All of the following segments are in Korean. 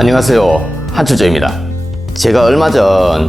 안녕하세요. 한출조입니다. 제가 얼마 전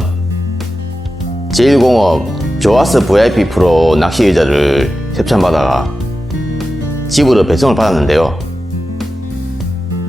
제1공업 조아스 VIP 프로 낚시 의자를 협찬받아가 집으로 배송을 받았는데요.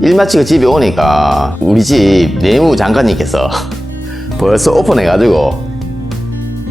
일 마치고 집에 오니까 우리 집 내무 장관님께서 벌써 오픈해가지고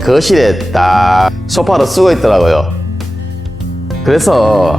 거실에 딱 소파로 쓰고 있더라고요. 그래서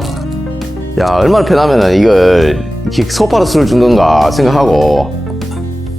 야 얼마나 편하면은 이걸 이렇게 소파로 쓸 정도인가 생각하고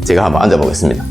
제가 한번 앉아보겠습니다.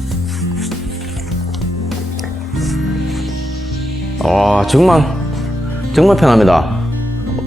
아 정말 정말 편합니다.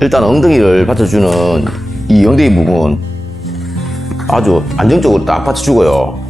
일단 엉덩이를 받쳐주는 이 엉덩이 부분 아주 안정적으로 딱 받쳐주고요.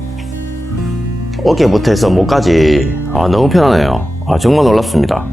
어깨부터 해서 목까지 아 너무 편하네요. 아 정말 놀랍습니다.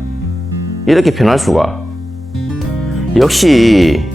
이렇게 편할 수가. 역시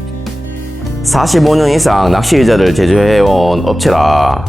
45년 이상 낚시 의자를 제조해온 업체라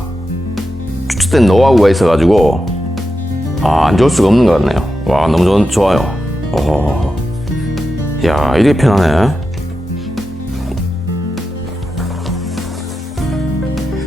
추측된 노하우가 있어가지고 아, 안 좋을 수가 없는 것 같네요. 와 너무 좋, 좋아요. 어, 야 이렇게 편하네.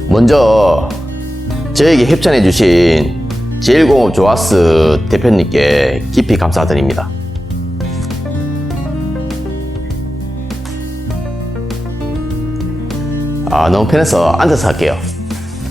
먼저 저에게 협찬해주신 제일공업 조아스 대표님께 깊이 감사드립니다. 아, 너무 편해서 앉아서 할게요.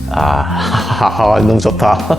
아, 너무 좋다.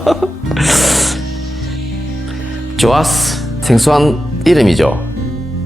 조아스, 생소한 이름이죠.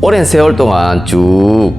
오랜 세월 동안 쭉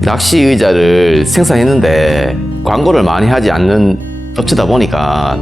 낚시 의자를 생산했는데 광고를 많이 하지 않는 업체다 보니까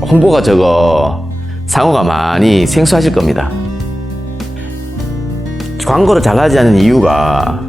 홍보가 적어 상호가 많이 생소하실 겁니다. 광고를 잘 하지 않는 이유가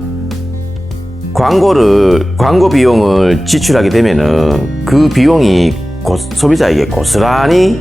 광고를 광고 비용을 지출하게 되면은 그 비용이 고- 소비자에게 고스란히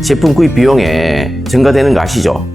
제품 구입 비용에 증가되는 거 아시죠?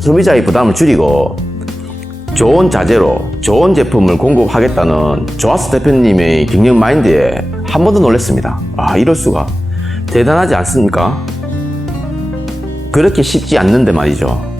소비자의 부담을 줄이고 좋은 자재로 좋은 제품을 공급하겠다는 조아스 대표님의 경영 마인드에 한 번도 놀랐습니다. 아 이럴 수가 대단하지 않습니까? 그렇게 쉽지 않는데 말이죠.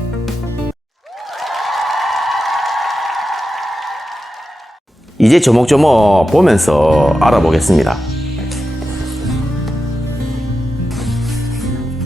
이제 조목조목 보면서 알아보겠습니다.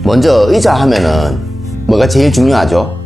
먼저 의자 하면은 뭐가 제일 중요하죠?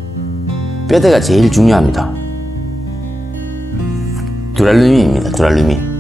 뼈대가 제일 중요합니다. 두랄루민입니다. 두랄루민.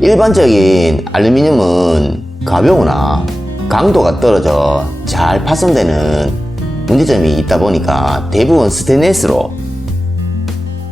일반적인 알루미늄은 가벼우나 강도가 떨어져 잘 파손되는 문제점이 있다 보니까 대부분 스테인레스로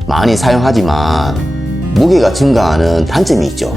많이 사용하지만 무게가 증가하는 단점이 있죠.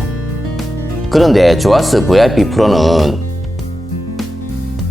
그런데 조아스 VIP 프로는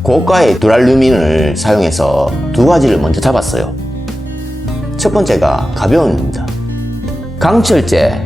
고가의 두랄루민을 사용해서 두 가지를 먼저 잡았어요. 첫 번째가 가벼움입니다. 강철제,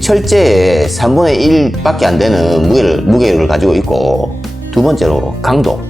철제의 3분의 1밖에 안 되는 무게를, 무게를 가지고 있고, 두 번째로 강도.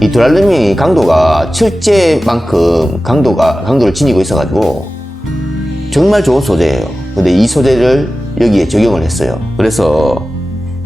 이 두랄루민이 강도가 철제만큼 강도가, 강도를 지니고 있어가지고, 정말 좋은 소재예요. 근데 이 소재를 여기에 적용을 했어요. 그래서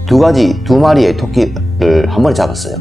두 가지, 두 마리의 토끼를 한 번에 잡았어요.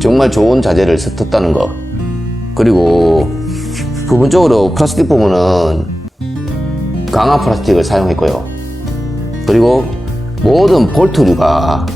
정말 좋은 자재를 썼다는 거. 그리고 부분적으로 플라스틱 부분은 강화 플라스틱을 사용했고요. 그리고 모든 볼트류가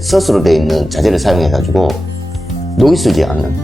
서스로 되어 있는 자재를 사용해가지고 녹이 쓰지 않는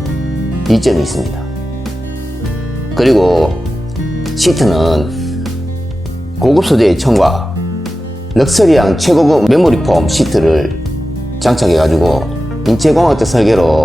이점이 있습니다. 그리고 시트는 고급 소재의 청과 럭셔리한 최고급 메모리 폼 시트를 장착해가지고 인체공학적 설계로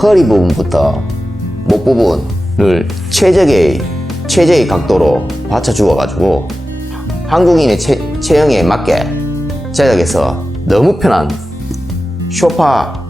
허리 부분부터 목 부분을 최적의 최적의 각도로 받쳐주어가지고 한국인의 체, 체형에 맞게 제작해서 너무 편한 쇼파.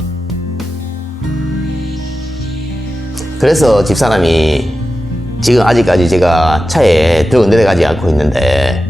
그래서 집사람이 지금 아직까지 제가 차에 들고 내려가지 않고 있는데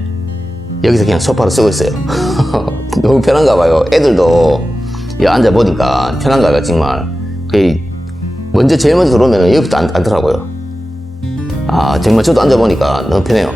여기서 그냥 소파로 쓰고 있어요. 너무 편한가 봐요. 애들도 여기 앉아 보니까 편한가 봐요, 정말. 그 먼저 제일 먼저 들어오면 여기부터 앉, 앉더라고요. 아, 정말 저도 앉아 보니까 너무 편해요.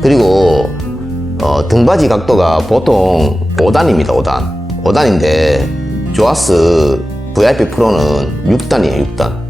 그리고 어, 등받이 각도가 보통 5단입니다, 5단. 5단인데 조아스 VIP 프로는 6단이에요, 6단.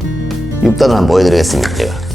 6단을 한번 보여드리겠습니다, 제가.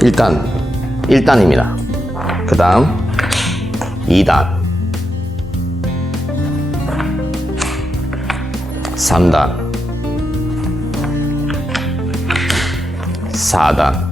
1단 1단입니다. 그 다음 2단. 3단. 4단.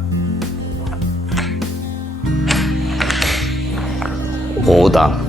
5단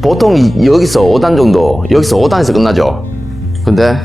보통 이- 여기서 5단 정도 여기서 5단에서 끝나죠? 근데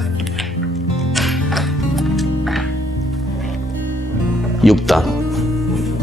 6단.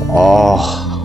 아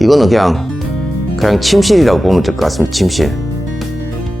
이거는 그냥 그냥 침실이라고 보면 될 것 같습니다 침실.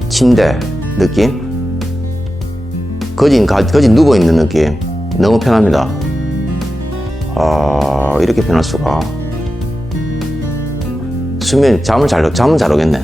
침대 느낌? 거진 가- 거진 누워 있는 느낌. 너무 편합니다. 아 이렇게 편할 수가. 수면 잠을 잘 잠은 잘 오겠네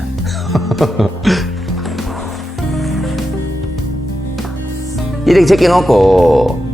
이렇게 제껴놓고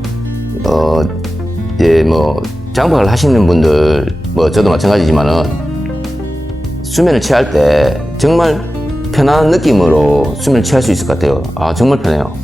어 이제 뭐 장박을 하시는 분들 뭐 저도 마찬가지지만은 수면을 취할 때 정말 편한 느낌으로 수면을 취할 수 있을 것 같아요. 아 정말 편해요.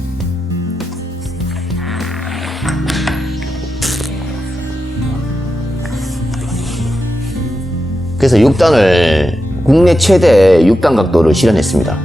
그래서 6단을 국내 최대 6단 각도를 실현했습니다.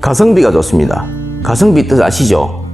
가성비가 좋습니다. 가성비 뜻 아시죠?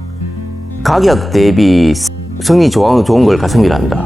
가격 대비 성이 좋은, 좋은 걸 가성비랍니다.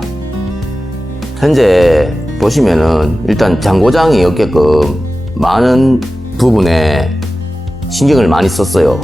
현재 보시면은 일단 장고장이 없게끔 많은 부분에 신경을 많이 썼어요.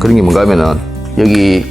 그런 게 뭔가 하면은 여기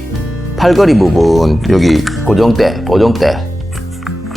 팔걸이 부분, 여기 고정대, 고정대.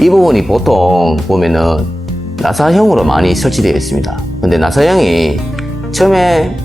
이 부분이 보통 보면은 나사형으로 많이 설치되어 있습니다. 근데 나사형이 처음에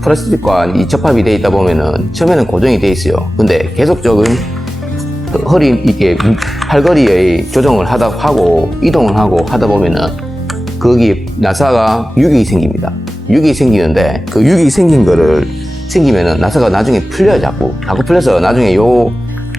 플라스틱과 이 접합이 되어 있다 보면은 처음에는 고정이 되어 있어요. 근데 계속적인 그 허리 이게 팔걸이의 조정을 하다 하고 이동을 하고 하다 보면은 거기 나사가 유격이 생깁니다. 유격이 생기는데 그 유격이 생긴 거를 생기면은 나사가 나중에 풀려요 자꾸 자꾸 풀려서 나중에 요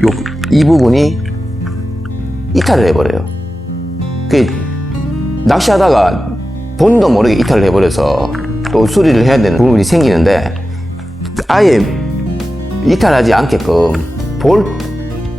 요 이 부분이 이탈을 해버려요. 그 낚시하다가 본인도 모르게 이탈을 해버려서 또 수리를 해야 되는 부분이 생기는데 아예 이탈하지 않게끔 볼,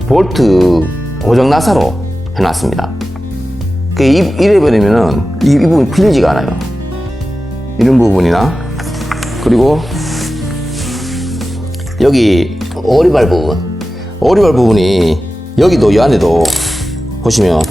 볼트 고정 나사로 해놨습니다. 그 이- 이래버리면은 이, 이 부분이 풀리지가 않아요. 이런 부분이나 그리고 여기 오리발 부분 오리발 부분이 여기도 이 안에도 보시면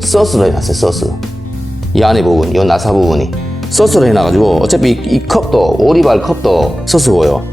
서스로 해놨어요 서스. 이 안에 부분 이 나사 부분이. 서스로 해놔가지고 어차피 이, 이 컵도 오리발 컵도 서스고요.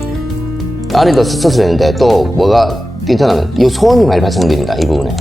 안에도 서스로 했는데 또 뭐가 괜찮으면 이 소음이 많이 발생됩니다 이 부분에.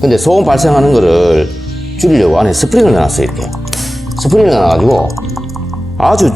근데 소음 발생하는 거를 줄이려고 안에 스프링을 넣어놨어요 이렇게. 스프링을 넣어놔가지고 아주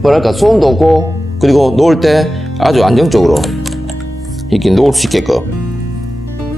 뭐랄까 소음도 없고 그리고 놓을 때 아주 안정적으로 이렇게 놓을 수 있게끔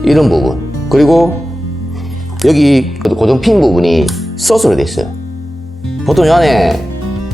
이런 부분. 그리고 여기 고정 핀 부분이 서스로 돼 있어요. 보통 이 안에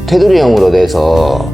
테두리형으로 돼서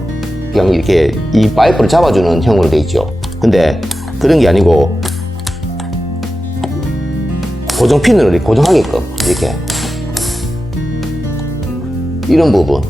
그냥 이렇게 이 파이프를 잡아주는 형으로 돼 있죠. 근데 그런 게 아니고 고정 핀으로 이렇게 고정하게끔 이렇게 이런 부분.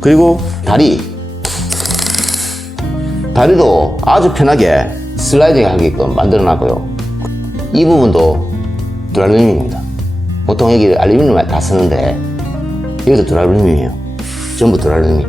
그리고 다리. 다리도 아주 편하게 슬라이딩 하게끔 만들어 놨고요 이 부분도 드라루님입니다. 보통 여기 알루미늄 다 쓰는데 여기도 드라루님이에요. 전부 드라루님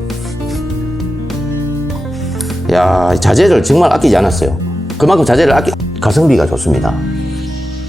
야 자재를 정말 아끼지 않았어요. 그만큼 자재를 아끼 가성비가 좋습니다.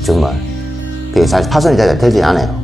정말. 그게 사실 파손이 잘 되지 않아요.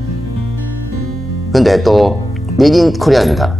근데 또 메이드 인 코리아입니다.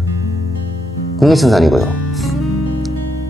국내 생산이고요.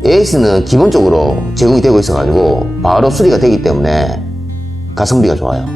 AS는 기본적으로 제공이 되고 있어가지고 바로 수리가 되기 때문에 가성비가 좋아요.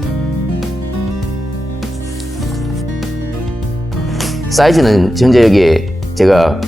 사이즈는 현재 여기 제가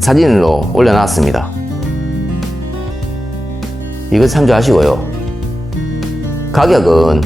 사진으로 올려놨습니다. 이거 참조하시고요. 가격은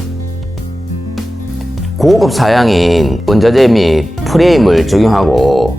고급 사양인 원자재 및 프레임을 적용하고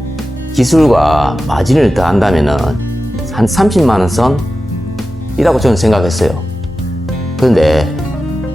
기술과 마진을 더한다면은 한 30만원 선 이라고 저는 생각했어요. 그런데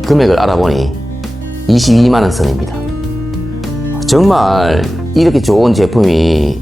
금액을 알아보니 22만원 선입니다. 정말 이렇게 좋은 제품이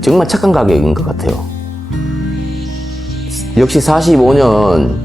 정말 착한 가격인 것 같아요. 역시 45년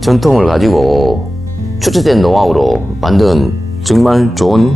전통을 가지고 추출된 노하우로 만든 정말 좋은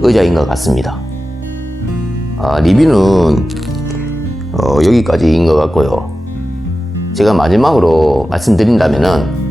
의자인 것 같습니다. 아, 리뷰는 어, 여기까지인 것 같고요. 제가 마지막으로 말씀드린다면은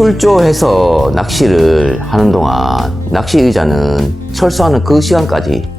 출조해서 낚시를 하는 동안 낚시 의자는 철수하는 그 시간까지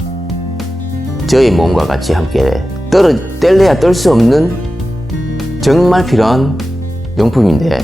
저의 몸과 같이 함께 떨어, 뗄래야 뗄 수 없는 정말 필요한 용품인데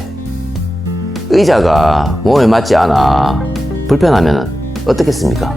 의자가 몸에 맞지 않아 불편하면 어떻겠습니까?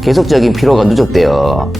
계속적인 피로가 누적되어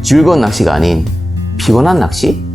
즐거운 낚시가 아닌 피곤한 낚시?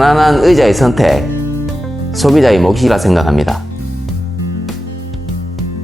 편안한 의자의 선택, 소비자의 몫이라 생각합니다.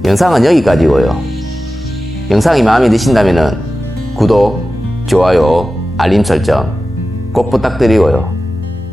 영상은 여기까지고요. 영상이 마음에 드신다면 구독, 좋아요, 알림 설정 꼭 부탁드리고요.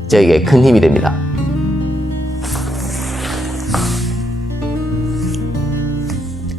저에게 큰 힘이 됩니다.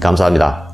감사합니다.